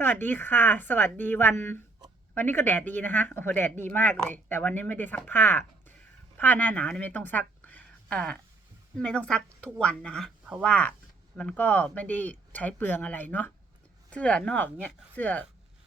สวัสดีค่ะ สวัสดีวัน วันนี้ก็แดดดีนะคะโอ้โหแดดดีมากเลย แต่วันนี้ไม่ได้ซักผ้า ผ้าหน้าหนาวนี่ไม่ต้องซักเอ่อไม่ต้องซักทุกวันนะคะเพราะว่ามันก็ไม่ได้ใช้เปลืองอะไรเนาะเสื้อนอกเนี้ยเสื้อ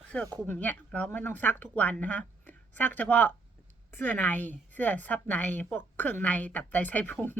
เสื้อคลุมเนี้ยเราไม่ต้องซักทุกวันนะคะซักเฉพาะเสื้อในเสื้อซับในพวกเครื่องในตับไตไส้พุง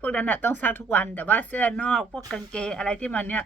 พวกนั้นน่ะต้องซักทุกวัน แต่ว่าเสื้อนอกพวกกางเกงอะไรที่มันเนี้ย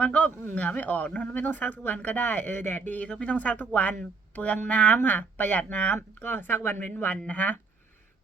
มันก็เหงื่อไม่ออกเนอะไม่ต้องซักทุกวันก็ได้เออแดดดีก็ไม่ต้องซักทุกวัน เปลืองน้ำค่ะ ประหยัดน้ำก็ซักวันเว้นวันนะคะ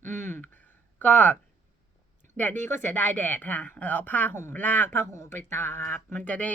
อืม ก็แดดดีก็เสียดายแดดค่ะเออเอาผ้าห่มลากผ้าห่มไปตาก มันจะได้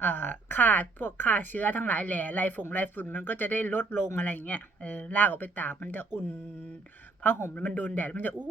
เอ่อฆ่าพวกฆ่าเชื้อทั้งหลายแหล่ไรฝงไรฝุ่นมันก็จะได้ลดลงอะไรอย่างเงี้ยเออลากออกไปตากมันจะอุ่นผ้าห่มแล้วมันโดนแดดมันจะอุ่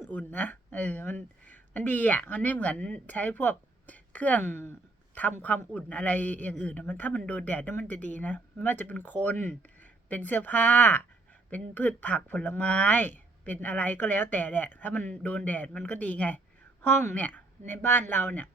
นอุ่นนะเออมันมันดีอะ มันไม่เหมือนใช้พวกเครื่อง ทำความอุ่นอะไรอย่างอื่นนะมันถ้ามันโดนแดดแล้วมันจะดีนะไม่ว่าจะเป็นคน เป็นเสื้อผ้า เป็นพืชผักผลไม้ เป็นอะไรก็แล้วแต่แหละถ้ามันโดนแดดมันก็ดีไง ห้องเนี่ยในบ้านเราเนี่ย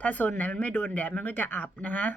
ถ้าโซนไหนมันไม่โดนแดดมันก็จะอับนะฮะ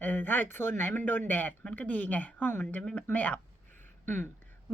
เออถ้าโซนไหนมันโดนแดดมันก็ดีไง ห้องมันจะไม่ไม่อับ อืม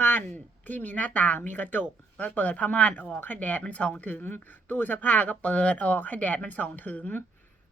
บ้านที่มีหน้าต่างมีกระจก ก็เปิดผ้าม่านออกให้แดดมันส่องถึง ตู้เสื้อผ้าก็เปิดออกให้แดดมันส่องถึง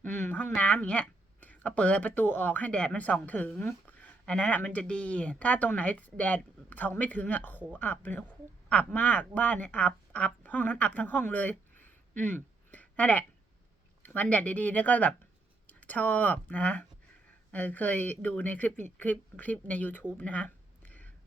อืม ห้องน้ำอย่างเงี้ย ก็เปิดประตูออกให้แดดมันส่องถึง อันนั้นอะ มันจะดี ถ้าตรงไหนแดดส่องไม่ถึงอะโหอับเลยอับมากบ้านเนี่ยอับอับห้องนั้นอับทั้งห้องเลย อืมนั่นแหละ วันแดดดีๆ แล้วก็แบบชอบนะเออเคยดูในคลิปคลิปคลิปใน YouTube นะคะ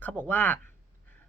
เขาบอกว่า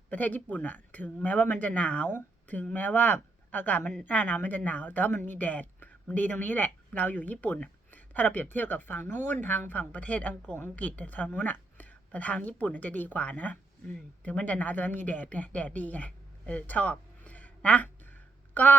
ประเทศญี่ปุ่นอะถึงแม้ว่ามันจะหนาว ถึงแม้ว่าอากาศมันหน้าหนาวมันจะหนาว แต่ว่ามันมีแดด มันดีตรงนี้แหละ เราอยู่ญี่ปุ่น ถ้าเราเปรียบเทียบกับฝั่งนู้นทางฝั่งประเทศอังกฤษอังกฤษแต่ทางนู้นอะแต่ทางญี่ปุ่นจะดีกว่านะอืมถึงมันจะหนาวแต่มันมีแดดไงแดดดีไงเออชอบนะ ก็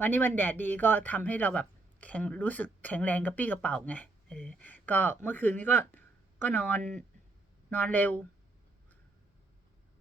วันนี้วันแดดดีก็ทำให้เราแบบแข็งรู้สึกแข็งแรงกระปี้กระเป๋าไงเออก็เมื่อคืนนี้ก็ก็นอนนอนเร็ว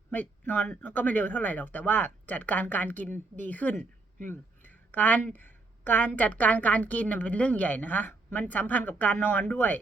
ไม่นอนก็ไม่เร็วเท่าไหร่หรอก แต่ว่าจัดการการกินดีขึ้น อืมการ การจัดการการกินเป็นเรื่องใหญ่นะคะมันสัมพันธ์กับการนอนด้วย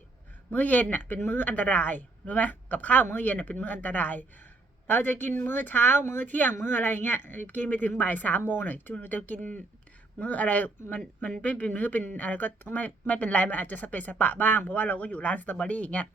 มื้อเย็นน่ะเป็นมื้ออันตรายรู้ไหมกับข้าวมื้อเย็นน่ะเป็นมื้ออันตราย เราจะกินมื้อเช้ามื้อเที่ยงมื้ออะไรเงี้ยกินไปถึงบ่ายสามโมงหน่อยจุนจะกินมื้ออะไรมันมันไม่เป็นมื้อเป็นอะไรก็ไม่ไม่เป็นไรมันอาจจะสเปซสปะบ้างเพราะว่าเราก็อยู่ร้านสตรอเบอรี่อย่างเงี้ย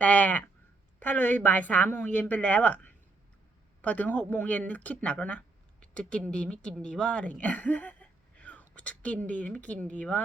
แต่ถ้าเลยบ่ายสามโมงเย็นไปแล้วอะพอถึงหกโมงเย็นคิดหนักแล้วนะจะกินดีไม่กินดีว่าอะไรเงี้ย กินดีไม่กินดีว่า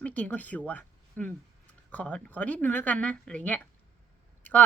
ไม่กินก็หิวอะ อืม ขอขอนิดนึงแล้วกันนะอะไรเงี้ย ก็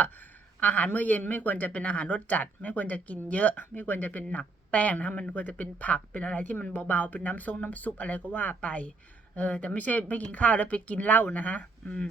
อาหารมื้อเย็นไม่ควรจะเป็นอาหารรสจัด ไม่ควรจะกินเยอะ ไม่ควรจะเป็นหนักแป้งนะคะมันควรจะเป็นผักเป็นอะไรที่มันเบาๆเป็นน้ำซุปน้ำซุปอะไรก็ว่าไป เออ แต่ไม่ใช่ไม่กินข้าวแล้วไปกินเหล้านะฮะ อืม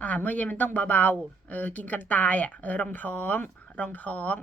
อาหารมื้อเย็นมันต้องเบาๆ เออ กินกันตายอะ เออ รองท้อง รองท้อง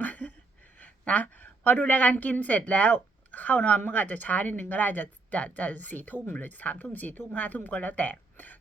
นะ พอดูแลการกินเสร็จแล้ว เข้านอนมันก็อาจจะช้านิดนึงก็ได้จะจะจะสี่ทุ่มหรือสามทุ่มสี่ทุ่มห้าทุ่มก็แล้วแต่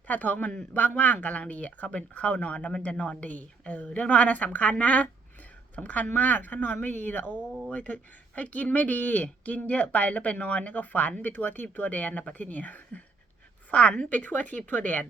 ถ้าท้องมันว่างๆกำลังดีอะเข้าเป็นเข้านอนแล้วมันจะนอนดี เออ เรื่องนอนนะสำคัญนะสำคัญมาก ถ้านอนไม่ดีแล้วโอ้ยถ้าถ้ากินไม่ดี กินเยอะไปแล้วไปนอนนี่ก็ฝันไปทั่วทิพย์ทั่วแดนนะประเทศนี้ฝันไปทั่วทิพย์ทั่วแดน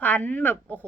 ฝันแบบโอ้โห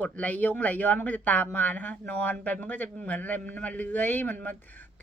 กดไหลยงไหลย้อนมันก็จะตามมานะฮะนอนไปมันก็จะเหมือนอะไรมันมาเลื้อยมันมา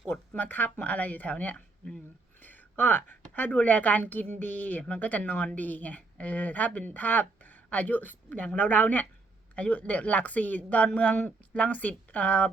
กดมาทับมาอะไรอยู่แถวเนี้ย อืมก็ถ้าดูแลการกินดี มันก็จะนอนดีไงเออ ถ้าเป็นถ้าอายุอย่างเราๆเนี่ย อายุเหลักสี่ดอนเมืองลังสิตเอ่อ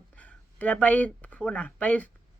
จะไปพูดนะไป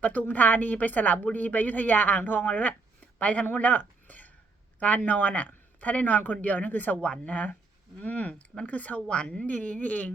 ปทุมธานีไปสระบุรีไปยุธยาอ่างทองอะไรแบบไปทางนู้นแล้ว การนอนอะ ถ้าได้นอนคนเดียวนั่นคือสวรรค์นะคะอืม มันคือสวรรค์ดีๆนี่เอง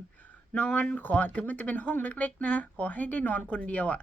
นอนขอถึงมันจะเป็นห้องเล็ก ๆ นะขอให้ได้นอนคนเดียวอะ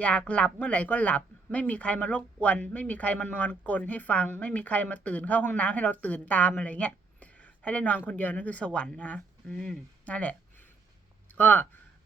อยากหลับเมื่อไหร่ก็หลับ ไม่มีใครมารบกวน ไม่มีใครมานอนกลนให้ฟัง ไม่มีใครมาตื่นเข้าห้องน้ำให้เราตื่นตามอะไรเงี้ยถ้าได้นอนคนเดียวนั่นคือสวรรค์นะอืมนั่นแหละ ก็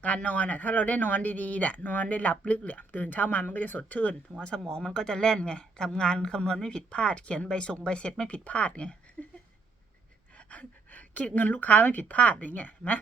การนอนอะ ถ้าเราได้นอนดีๆแหละนอนได้หลับลึกเนี่ยตื่นเช้ามามันก็จะสดชื่นหัวสมองมันก็จะแล่นไงทำงานคำนวณไม่ผิดพลาด เขียนใบส่งใบเสร็จไม่ผิดพลาดไงคิดเงินลูกค้าไม่ผิดพลาดอย่างเงี้ยเห็นไหม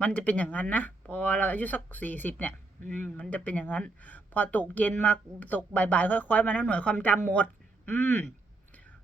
มันจะเป็นอย่างนั้นนะพอเราอายุสักสี่สิบเนี่ย อืมมันจะเป็นอย่างนั้น พอตกเย็นมาตกบ่ายๆค่อยๆมาแล้วหน่วยความจำหมด อืม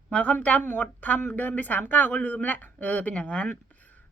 หน่วยความจำหมดทำเดินไปสามก้าวก็ลืมแล้วเออเป็นอย่างนั้น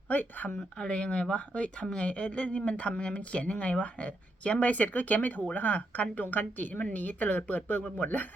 เฮ้ยทำอะไรยังไงวะเอ้ยทำไงเอ้ยเรื่องนี้มันทำยังไงมันเขียนยังไงวะเออเขียนใบเสร็จก็เขียนไม่ถูกแล้วค่ะคันจงคันจินี่มันหนีเตลิดเปิดเปิงไปหมดแล้ว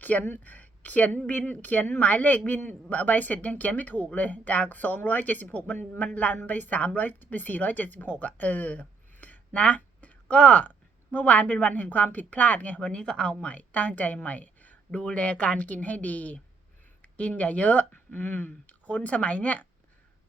เขียน เขียนบินเขียนหมายเลขบินใบเสร็จยังเขียนไม่ถูกเลย จากสองร้อยเจ็ดสิบหกมันมันรันไปสามร้อยไปสี่ร้อยเจ็ดสิบหกอะเออนะ ก็เมื่อวานเป็นวันแห่งความผิดพลาดไงวันนี้ก็เอาใหม่ตั้งใจใหม่ ดูแลการกินให้ดี กินอย่าเยอะ อืม คนสมัยเนี้ย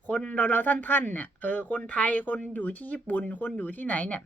คนเราเราท่านท่านเนี่ยเออคนไทยคนอยู่ที่ญี่ปุ่นคนอยู่ที่ไหนเนี่ย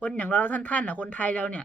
คนอย่างเราเราท่านท่านอะคนไทยเราเนี่ย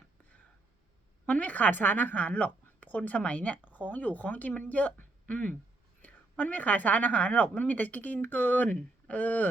มันไม่ขาดสารอาหารหรอก คนสมัยเนี่ยของอยู่ของกินมันเยอะ อืม มันไม่ขาดสารอาหารหรอกมันมีแต่กินเกิน เออ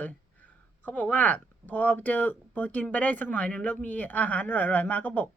เขาบอกว่า พอเจอพอกินไปได้สักหน่อยหนึ่งแล้วมีอาหารอร่อยๆมาก็บอก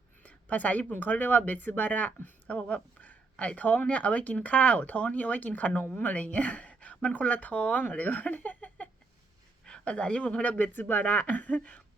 ภาษาญี่ปุ่นเขาเรียกว่าเบซึบาระเขาบอกว่าไอ้ท้องเนี่ยเอาไว้กินข้าว ท้องนี่เอาไว้กินขนมอะไรเงี้ย มันคนละท้องอะไรวะเนี่ยภาษาญี่ปุ่นเขาเรียกเบซึบาระ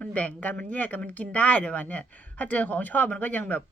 มันแบ่งกันมันแยกกันมันกินได้เลยวันเนี่ยถ้าเจอของชอบมันก็ยังแบบ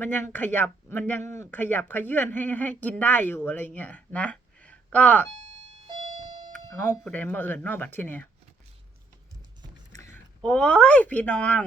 มันยังขยับมันยังขยับขยื่นให้ให้กินได้อยู่อะไรเงี้ยนะ ก็เอาผู้ใดมาเอิ่นนอกบัตรที่เนี่ยโอ้ย พี่น้อง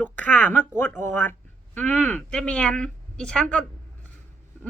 ลูกค้ามากดออด อืมเจเมียนอีฉันก็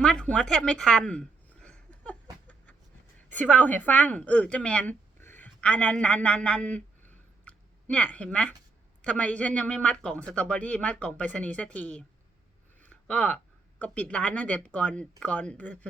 มัดหัวแทบไม่ทัน สิเว้าให้ฟัง เออเจาแมนอันนั้นนันนันนันเนี่ย เห็นไหมทำไมฉันยังไม่มัดกล่องสตรอเบอรี่ มัดกล่องไปรษณีย์สักที ก็ก็ปิดร้านตั้งแต่ก่อนก่อน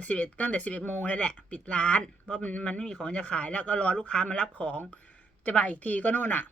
สิบเอ็ดตั้งแต่สิบเอ็ดโมงแล้วแหละ ปิดร้าน เพราะมันมันไม่มีของจะขายแล้วก็รอลูกค้ามารับของ จะมาอีกทีก็โน่นอะ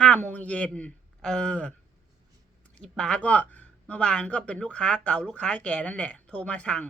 ห้าโมงเย็นเอออีป้าก็เมื่อวานก็เป็นลูกค้าเก่าลูกค้าแก่นั่นแหละ โทรมาสั่ง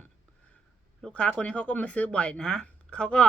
ลูกค้าคนนี้เขาก็มาซื้อบ่อยนะเขาก็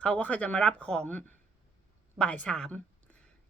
เขาว่าเขาจะมารับของบ่ายสาม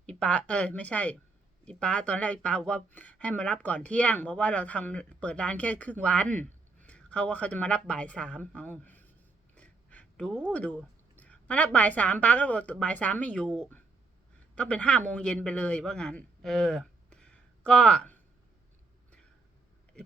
อีป้าเออไม่ใช่ อีป้าตอนแรกอีป้าบอกว่าให้มารับก่อนเที่ยงเพราะว่าเราทำเปิดร้านแค่ครึ่งวัน เขาว่าเขาจะมารับบ่ายสามเอาดูดูมารับบ่ายสามป้าก็บอกบ่ายสามไม่อยู่ ต้องเป็นห้าโมงเย็นไปเลยว่างั้น เออ ก็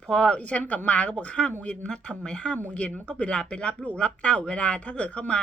พออีฉันกลับมาก็บอกห้าโมงเย็นนัดทำไมห้าโมงเย็นมันก็เวลาไปรับลูกรับเต้าเวลา ถ้าเกิดเข้ามา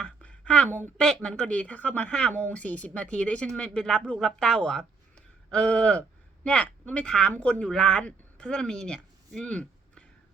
ห้าโมงเป๊ะมันก็ดีถ้าเข้ามาห้าโมงสี่สิบนาทีได้ฉันไม่ไปรับลูกรับเต้าเหรอ เออ เนี่ยก็ไม่ถามคนอยู่ร้านพัทรมีเนี่ย อืม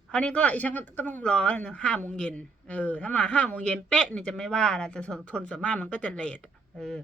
คราวนี้ก็อีฉันก็ก็ต้องรอห้าโมงเย็นเออ ถ้ามาห้าโมงเย็นเป๊ะนี่จะไม่ว่านะแต่ส่วนส่วนมากมันก็จะเลทเออ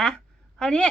นะคราวนี้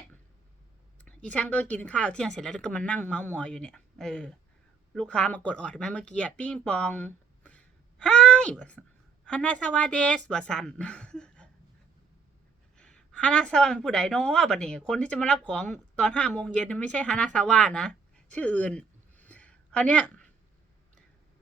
อีฉันก็กินข้าวเที่ยงเสร็จแล้วก็มานั่งเมาส์มอยอยู่เนี่ย เออ ลูกค้ามากดออดไหมเมื่อกี้ปิ้งปองไฮฮานาซาวาเดสวาซัน ฮานาซาวาเป็นผู้ใดเนาะบัดนี้คนที่จะมารับของตอนห้าโมงเย็นไม่ใช่ฮานาซาวานะชื่ออื่นคราวเนี้ย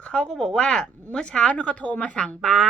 เขาก็บอกว่าเมื่อเช้าเนี่ยเขาโทรมาสั่งปลา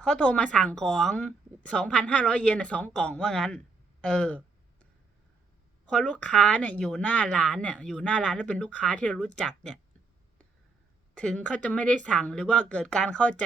เขาโทรมาสั่งของสองพันห้าร้อยเยนสองกล่องว่างั้น เออพอลูกค้าเนี่ยอยู่หน้าร้านเนี่ย อยู่หน้าร้านแล้วเป็นลูกค้าที่เรารู้จักเนี่ย ถึงเขาจะไม่ได้สั่งหรือว่าเกิดการเข้าใจ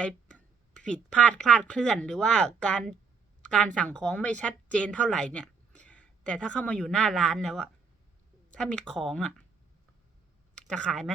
ผิดพลาดคลาดเคลื่อน หรือว่าการ การสั่งของไม่ชัดเจนเท่าไหร่เนี่ย แต่ถ้าเข้ามาอยู่หน้าร้านแล้วอะถ้ามีของอะจะขายไหม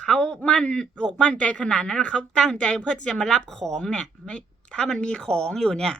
เขามั่นอกมั่นใจขนาดนั้นเขาตั้งใจเพื่อที่จะมารับของเนี่ย ไม่ ถ้ามันมีของอยู่เนี่ย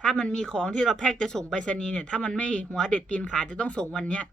ถ้ามันมีของที่เราแพ็กจะส่งไปรษณีย์เนี่ย ถ้ามันไม่หัวเด็ดตีนขาดจะต้องส่งวันเนี้ย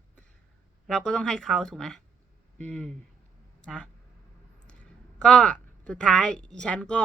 เราก็ต้องให้เขาถูกไหมอืมนะ ก็สุดท้ายอีฉันก็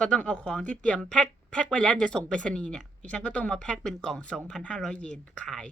ก็ต้องเอาของที่เตรียมแพ็คแพ็คไว้แล้วจะส่งไปรษณียเนี่ยอีฉันก็ต้องมาแพ็คเป็นกล่องสองพันห้าร้อยเยนขาย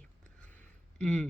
อืม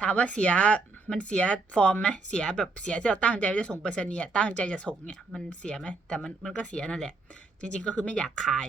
ถามว่าเสียมันเสียฟอร์มไหมเสียแบบเสียที่เราตั้งใจจะส่งไปรษณียตั้งใจจะส่งเนี่ย มันเสียไหมแต่มันมันก็เสียนั่นแหละ จริง ๆ ก็คือไม่อยากขาย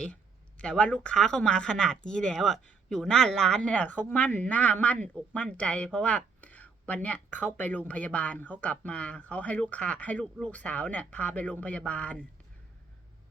แต่ว่าลูกค้าเข้ามาขนาดนี้แล้วอะอยู่หน้าร้านเนี่ยเขามั่นหน้ามั่นอกมั่นใจ เพราะว่าวันเนี้ยเขาไปโรงพยาบาลเขากลับมาเขาให้ลูกค้าให้ลูกลูกสาวเนี่ย พาไปโรงพยาบาล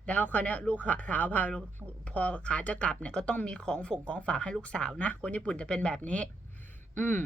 แล้วเขาวเนี้ยลูกสาวพาพอขาจะกลับเนี่ยก็ต้องมีของฝงของฝากให้ลูกสาวนะ คนญี่ปุ่นจะเป็นแบบนี้ อืม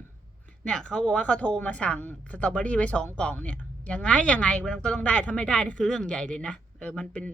เนี่ยเขาบอกว่าเขาโทรมาสั่งสตรอเบอรี่ไว้สองกล่องเนี่ยยังไงยังไงมันก็ต้องได้ถ้าไม่ได้นี่คือเรื่องใหญ่เลยนะเออมันเป็น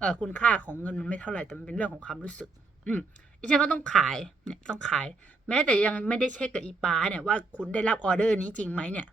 เออคุณค่าของเงินมันไม่เท่าไหร่แต่มันเป็นเรื่องของความรู้สึก อืมดิฉันก็ต้องขายเนี่ยต้องขาย แม้แต่ยังไม่ได้เช็คกับอีป้าเนี่ยว่าคุณได้รับออเดอร์นี้จริงไหมเนี่ย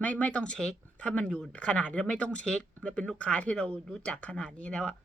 ไม่ไม่ต้องเช็ค ถ้ามันอยู่ขนาดนี้แล้วไม่ต้องเช็ค แล้วเป็นลูกค้าที่เรารู้จักขนาดนี้แล้วอะ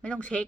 ไม่ต้องเช็ค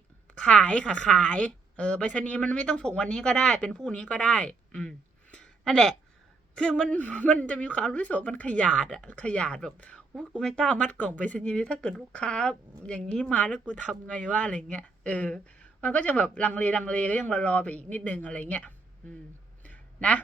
ขายค่ะขาย เออไปรษณีมันไม่ต้องส่งวันนี้ก็ได้ เป็นพรุ่งนี้ก็ได้ อืมนั่นแหละ คือมันมันจะมีความรู้สึกมันขยาดอะขยาดแบบกูไม่กล้ามัดกล่องไปรษณีย์เลยถ้าเกิดลูกค้า อย่างนี้มาแล้วกูทำไงว่าอะไรเงี้ยเออ มันก็จะแบบลังเลลังเลก็ยังรอไปอีกนิดนึงอะไรเงี้ยอืม นะ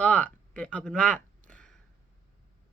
ก็เอาเป็นว่า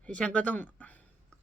ดิฉันก็ต้อง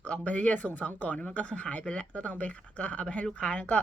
กล่องไปที่จะส่งสองกล่องนี่มันก็หายไปแล้ว ก็ต้องไปก็เอาไปให้ลูกค้าแล้วก็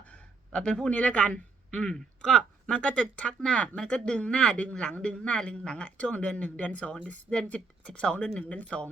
เอาเป็นพวกนี้แล้วกัน อืม ก็มันก็จะชักหน้า มันก็ดึงหน้าดึงหลังดึงหน้าดึงหลังอะช่วงเดือนหนึ่งเดือนสองเดือนสิบสิบสองเดือนหนึ่งเดือนสอง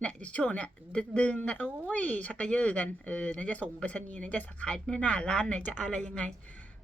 เนี่ยช่วงเนี้ยดึงกันโอ้ยชักกระเยอะกันเออไหนจะส่งไปรษณีย์ไหนจะขายในหน้าร้านไหนจะอะไรยังไง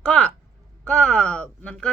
ก็ก็มันก็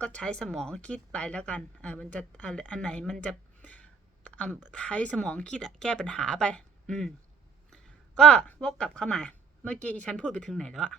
ก็ใช้สมองคิดไปแล้วกันเออมันจะอันไหนมันจะ ใช้สมองคิดอะแก้ปัญหาไป อืม ก็วกกลับเข้ามา เมื่อกี้ฉันพูดไปถึงไหนแล้วอะ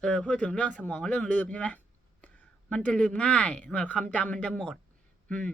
เออ พูดถึงเรื่องสมองเรื่องลืมใช่ไหมมันจะลืมง่ายหน่วยความจำมันจะหมด อืม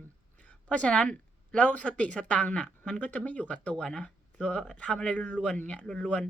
เพราะฉะนั้นแล้วสติสตังน่ะ มันก็จะไม่อยู่กับตัวนะหรือว่าทำอะไรรวนๆเงี้ยรวน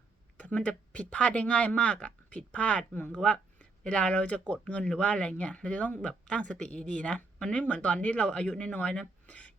ๆมันจะผิดพลาดได้ง่ายมากอะผิดพลาดเหมือนกับว่า เวลาเราจะกดเงินหรือว่าอะไรเงี้ย เราจะต้องแบบตั้งสติดีๆนะ มันไม่เหมือนตอนที่เราอายุน้อยๆนะ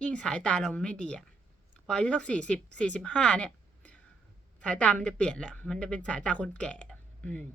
ยิ่งสายตาเราไม่ดีอะพออายุสักสี่สิบสี่สิบห้าเนี่ย สายตามันจะเปลี่ยนแหละ มันจะเป็นสายตาคนแก่ อืม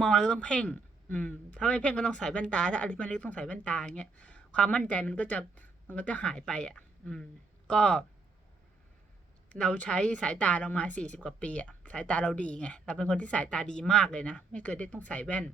มองแล้วต้องเพ่ง อืม ถ้าไม่เพ่งก็ต้องใส่แว่นตา ถ้าอะไรมันเล็กต้องใส่แว่นตาอย่างเงี้ย ความมั่นใจมันก็จะ มันก็จะหายไปอะ อืม ก็ เราใช้สายตาเรามาสี่สิบกว่าปีอะสายตาเราดีไง เราเป็นคนที่สายตาดีมากเลยนะ ไม่เคยได้ต้องใส่แว่น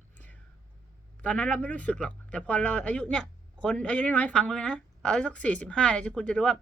ตอนนั้นเราไม่รู้สึกหรอก แต่พอเราอายุเนี่ย คนอายุน้อยฟังเลยนะ เอาสักสี่สิบห้าเนี่ยคุณจะรู้ว่า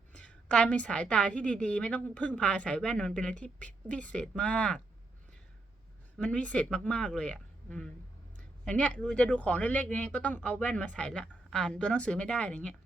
การมีสายตาที่ดีๆ ไม่ต้องพึ่งพาสายแว่นมันเป็นอะไรที่วิเศษมาก มันวิเศษมากๆเลยอะ่ะ อืมอย่างเนี้ยดูจะดูของเล็กๆนี้ก็ต้องเอาแว่นมาใส่ละ อ่านตัวหนังสือไม่ได้อะไรเงี้ย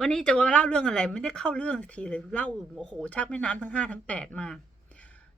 วันนี้จะมาเล่าเรื่องอะไร ไม่ได้เข้าเรื่องสักทีเลยเล่าโอ้โหชักแม่น้ำทั้งห้าทั้งแปดมา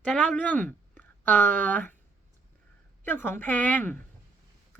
จะเล่าเรื่อง เอ่อ เรื่องของแพง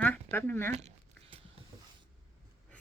นะแป๊บนึงนะ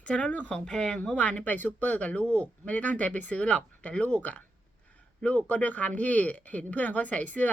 จะเล่าเรื่องของแพงเมื่อวานนี้ไปซูเปอร์กับลูก ไม่ได้ตั้งใจไปซื้อหรอก แต่ลูกอะ่ะ ลูกก็ด้วยความที่เห็นเพื่อนเขาใส่เสื้อ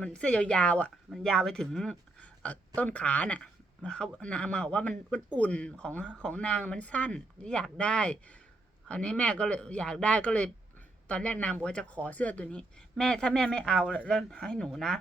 มันเสื้อยาวๆอะ่ะ มันยาวไปถึงต้นขาน่ะเขานางมาบอกว่ามันมันอุ่นของของนางมันสั้นอยากได้ คราวนี้แม่ก็เลยอยากได้ก็เลย ตอนแรกนางบอกว่าจะขอเสื้อตัวนี้ แม่ถ้าแม่ไม่เอาแล้วให้หนูนะ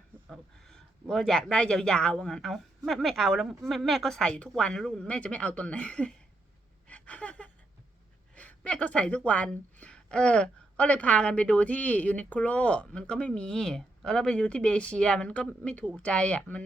ว่าอยากได้ยาวๆว่างั้นเอาไม่ไม่เอาแล้วแม่แม่ก็ใส่อยู่ทุกวันลูกแม่จะไม่เอาตอนไหน แม่ก็ใส่ทุกวัน เออ ก็เลยพากันไปดูที่ยูนิโคลมันก็ไม่มี แล้วไปดูที่เบเชีย มันก็ไม่ถูกใจอะ มัน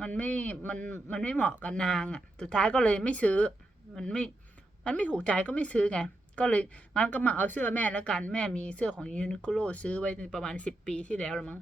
มันไม่มันมันไม่เหมาะกับนางอะ สุดท้ายก็เลยไม่ซื้อ มันไม่ มันไม่ถูกใจก็ไม่ซื้อไง ก็เลยงั้นก็มาเอาเสื้อแม่แล้วกันแม่มีเสื้อของยูนิโคลซื้อไว้ประมาณสิบปีที่แล้วละมั้ง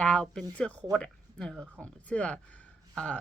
ยาวเป็นเสื้อโค้ทอะเออของเสื้อเอ่อ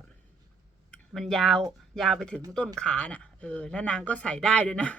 มันยาวยาวไปถึงต้นขาน่ะ เออแล้วนางก็ใส่ได้ด้วยนะ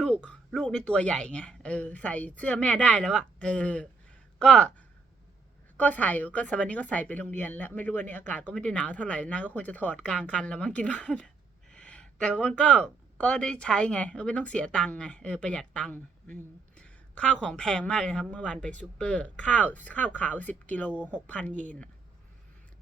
ลูกลูกนี่ตัวใหญ่ไง เออ ใส่เสื้อแม่ได้แล้วอะเออ ก็ ก็ใส่ก็สวันนี้ก็ใส่ไปโรงเรียน แล้วไม่รู้วันนี้อากาศก็ไม่ได้หนาวเท่าไหร่นางก็คงจะถอดกลางคันแล้วมั้งคิดว่าแต่มันก็ ก็ได้ใช้ไงเออไม่ต้องเสียตังค์ไงเออประหยัดตังค์ข้าวของแพงมากเลยครับ เมื่อวานไปซูเปอร์ ข้าวข้าวขาวสิบกิโลหกพันเยน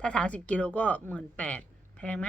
ถ้าสามสิบกิโลก็หมื่นแปดแพงไหม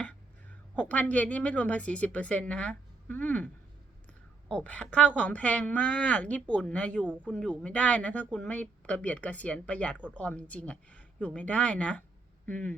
หกพันเยนนี่ไม่รวมภาษีสิบเปอร์เซ็นต์นะฮะอืมโอ้ข้าวของแพงมากญี่ปุ่นนะอยู่คุณอยู่ไม่ได้นะ ถ้าคุณไม่กระเบียดกระเสียนประหยัดอดออมจริงๆอะ อยู่ไม่ได้นะ อืม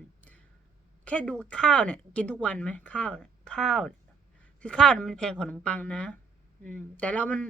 แค่ดูข้าวเนี่ย กินทุกวันไหมข้าวข้าว คือข้าวมันแพงกว่าขนมปังนะอืม แต่เรามัน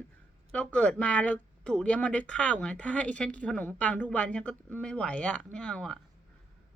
เราเกิดมาแล้วถูกเลี้ยงมาด้วยข้าวไง ถ้าให้ฉันกินขนมปังทุกวันฉันก็ไม่ไหวอะ ไม่เอาอะ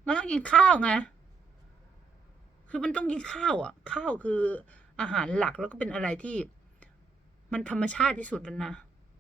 มันต้องกินข้าวไง คือมันต้องกินข้าวอะ ข้าวคืออาหารหลักแล้วก็เป็นอะไรที่ มันธรรมชาติที่สุดแล้วนะ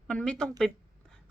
มันไม่ต้องไป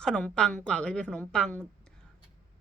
ขนมปังกว่าก็จะเป็นขนมปัง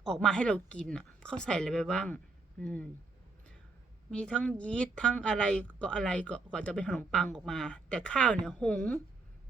ออกมาให้เรากินอะ เขาใส่อะไรไปบ้าง อืม มีทั้งยีสต์ทั้งอะไรก็อะไรก็กว่าจะเป็นขนมปังออกมา แต่ข้าวเนี่ยหุง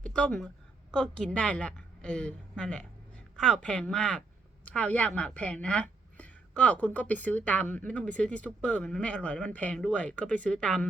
ไปต้มก็กินได้ละเออนั่นแหละ ข้าวแพงมาก ข้าวยากมากแพงนะก็คุณก็ไปซื้อตาม ไม่ต้องไปซื้อที่ซูเปอร์มันไม่อร่อยแล้วมันแพงด้วย ก็ไปซื้อตาม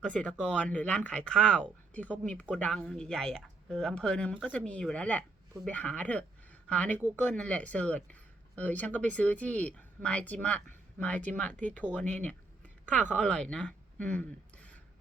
เกษตรกรหรือร้านขายข้าว ที่เขามีโกดังใหญ่ๆอะเเอออำเภอหนึ่งมันก็จะมีอยู่แล้วแหละ คุณไปหาเถอะ หาใน Google นั่นแหละเสิร์ชเออฉันก็ไปซื้อที่ไมจิมะ ไมจิมะที่โทนี่เนี่ย ข้าวเขาอร่อยนะ อืม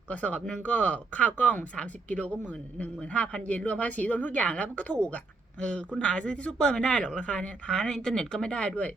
กระสอบหนึ่งก็ข้าวกล้องสามสิบกิโลก็หมื่นหนึ่งหมื่นห้าพันเยนรวมภาษีรวมทุกอย่างแล้วมันก็ถูกอะ่ะเออคุณหาซื้อที่ซูเปอร์ไม่ได้หรอกราคาเนี่ยหาในอินเทอร์เน็ตก็ไม่ได้ด้วย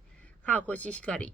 ข้าวโคชิชิการิ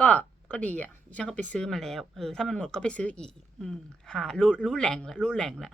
ก็ก็ดีอะ่ะฉันก็ไปซื้อมาแล้วเออถ้ามันหมดก็ไปซื้ออีก อืมหารู้รู้แหล่งละรู้แหล่งละ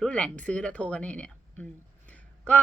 รู้แหล่งซื้อแล้วโทรกันนี่เนี่ย อืมก็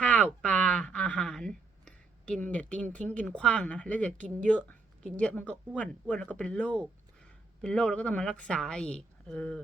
ข้าวปลาอาหาร กินอย่าทิ้งทิ้งกินขว้างนะแล้วอย่ากินเยอะ กินเยอะมันก็อ้วนอ้วนแล้วก็เป็นโรคเป็นโรคแล้วก็ต้องมารักษาอีก เออ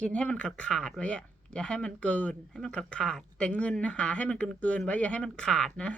กินให้มันขาดขาดไว้อะอย่าให้มันเกิน ให้มันขาดขาด แต่เงินนะหาให้มันเกินเกินไว้อย่าให้มันขาดนะ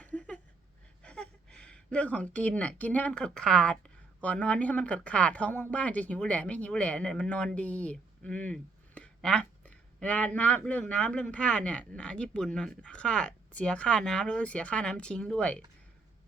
เรื่องของกินน่ะ กินให้มันขาดขาด ก่อนนอนนี่ให้มันขาดขาดท้องว่างๆจะหิวแหละไม่หิวแหละเนี่ยมันนอนดี อืม นะเวลาน้ำเรื่องน้ำเรื่องท่าเนี่ยนะญี่ปุ่นน่ะค่าเสียค่าน้ำแล้วก็เสียค่าน้ำทิ้งด้วย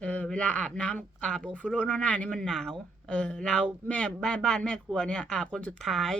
เออเวลาอาบน้ำอาบโอฟุโรหน้าหน้านี่มันหนาว เออเราแม่บ้านบ้านแม่ครัวเนี่ยอาบคนสุดท้าย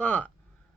ก็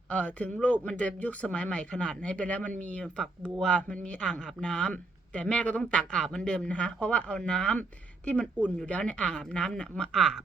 เออถึงโลกมันจะยุคสมัยใหม่ขนาดไหนไปแล้วมันมีฝักบัว มันมีอ่างอาบน้ำแต่แม่ก็ต้องตักอาบเหมือนเดิมนะคะเพราะว่าเอาน้ำที่มันอุ่นอยู่แล้วในอ่างอาบน้ำน่ะมาอาบ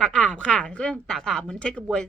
ตักอาบค่ะ ก็ต้องตักอาบเหมือนใช้กระบวย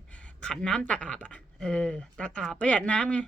ขันน้ำตักอาบอะเออตักอาบประหยัดน้ำไง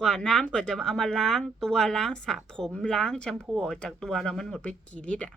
กว่าน้ำกว่าจะเอามาล้างตัวล้างสระผมล้างแชมพูออกจากตัวเรามันหมดไปกี่ลิตรอะ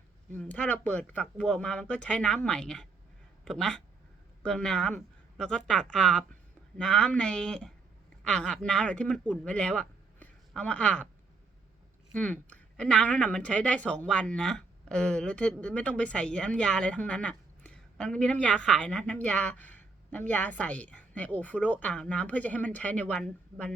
ถ้าเราเปิดฝักบัวออกมามันก็ใช้น้ำใหม่ไงถูกไหมเปลืองน้ำแล้วก็ตักอาบน้ำในอ่างอาบน้ำหรือที่มันอุ่นไว้แล้วอะเอามาอาบ อืมแล้วน้ำนั้นน่ะมันใช้ได้สองวันนะเออแล้วเธอไม่ต้องไปใส่น้ำยาอะไรทั้งนั้นอะมันมีน้ำยาขายนะน้ำยา น้ำยาใส่ในโอฟูโรอ่างน้ำเพื่อจะให้มันใช้ในวันวัน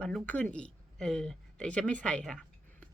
วันรุ่งขึ้นอีก เออ แต่ฉันไม่ใส่ค่ะ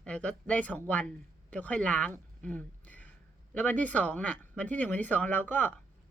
เออก็ได้สองวันเดี๋ยวค่อยล้าง อืม แล้ววันที่สองน่ะ วันที่หนึ่งวันที่สองเราก็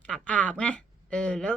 ตักอาบไง เออ แล้ว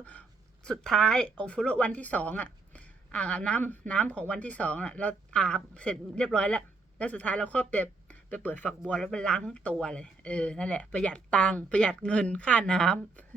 สุดท้ายโอฟุโรวันที่สองอะอ่างอาบน้ำน้ำของวันที่สองอะ เราอาบเสร็จเรียบร้อยแล้ว แล้วสุดท้ายเราก็ไปไปเปิดฝักบัวแล้วไปล้างทั้งตัวเลย เออ นั่นแหละ ประหยัดตังค์ประหยัดเงินค่าน้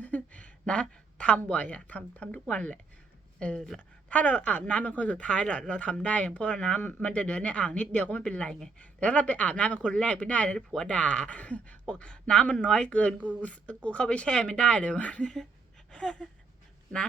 ำนะทำบ่อยอะทำทำทุกวันแหละ เออ ถ้าเราอาบน้ำเป็นคนสุดท้ายเราเราทำได้เพราะน้ำมันจะเหลือในอ่างนิดเดียวก็ไม่เป็นไรไง แต่ถ้าเราไปอาบน้ำเป็นคนแรกไม่ได้นะผัวด่าบอกน้ำมันน้อยเกินกูกูเข้าไปแช่ไม่ได้เลยนะ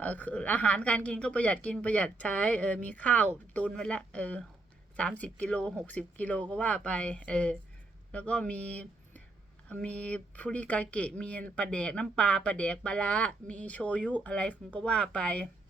ออคืออาหารการกินก็ประหยัดกินประหยัดใช้ เออ มีข้าวตุนไว้ละ เออสามสิบกิโลหกสิบกิโลก็ว่าไป เออ แล้วก็มี มีฟูริกาเกะมีปลาแดกน้ำปลาปลาแดกปลาละมีโชยุอะไรผมก็ว่าไป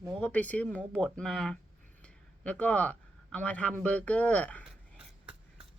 หมูก็ไปซื้อหมูบดมา แล้วก็เอามาทำเบอร์เกอร์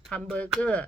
ทำเบอร์เกอร์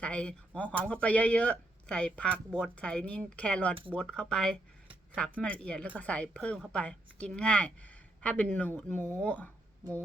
ใส่หัวหอมเข้าไปเยอะๆ ใส่ผักบดใส่นี่แครอทบดเข้าไป สับมันละเอียดแล้วก็ใส่เพิ่มเข้าไป กินง่าย ถ้าเป็นหนูหมู หมู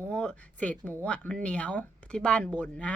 เศษหมูอะมันเหนียวที่บ้านบ่นนะ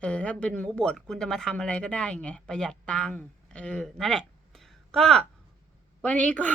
เออถ้าเป็นหมูบดคุณจะมาทำอะไรก็ได้ไงประหยัดตังค์เออนั่นแหละ ก็วันนี้ก็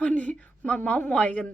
วันนี้มาเมาส์มอยกัน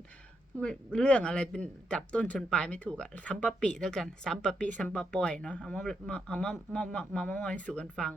เรื่องอะไรเป็นจับต้นชนปลายไม่ถูกอะทำปะปิแล้วกันซ้ำปะปิซ้ำปะปอยเนาะเอามาเอามามามามามามาสู่กันฟัง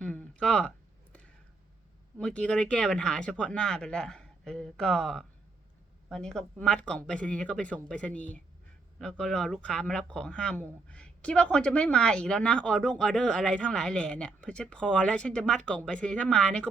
อืม ก็ เมื่อกี้ก็ได้แก้ปัญหาเฉพาะหน้าไปแล้วเออก็ วันนี้ก็มัดกล่องไปรษณีย์แล้วก็ไปส่งไปรษณีย์แล้วก็รอลูกค้ามารับของห้าโมง คิดว่าคงจะไม่มาอีกแล้วนะออเดอร์ออเดอร์อะไรทั้งหลายแหล่เนี่ยเพราะฉันพอแล้วฉันจะมัดกล่องไปรษณีถ้ามาเนี่ยก็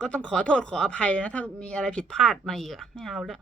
ก็ต้องขอโทษขออภัยนะถ้ามีอะไรผิดพลาดมาอีกอะไม่เอาแล้ว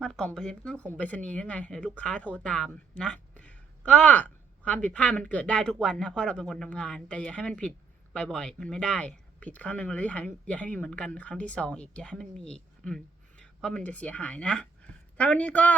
มัดกล่องไปรษณีต้องส่งไปรษณีย์ยังไงเดี๋ยวลูกค้าโทรตามนะ ก็ความผิดพลาดมันเกิดได้ทุกวันนะเพราะเราเป็นคนทำงาน แต่อย่าให้มันผิดบ่อยๆมันไม่ได้ ผิดครั้งหนึ่งแล้วอย่าให้อย่าให้มีเหมือนกันครั้งที่สองอีกอย่าให้มันมีอีก อืม เพราะมันจะเสียหายนะสำหรับวันนี้ก็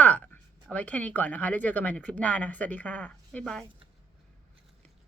เอาไว้แค่นี้ก่อนนะคะ แล้วเจอกันใหม่ในคลิปหน้านะ สวัสดีค่ะ บ๊ายบาย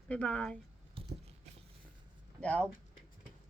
บ๊ายบาย เดี๋ยว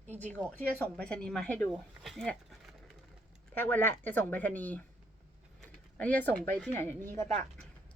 อิจิโกะที่จะส่งไปรษณีย์มาให้ดู นี่ยแท็กไว้แล้วจะส่งไปรษณีย์อันนี้จะส่งไปที่ไหนเนี่ยก็ตะ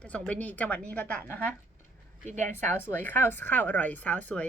จะส่งไปนี่จังหวัดนี้ก็ตะนะคะดินแดนสาวสวยข้าวข้าวอร่อย สาวสวย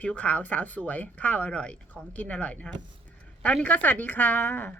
ผิวขาวสาวสวย ข้าวอร่อย ของกินอร่อยนะคะแล้วนนี้ก็สวัสดีค่ะ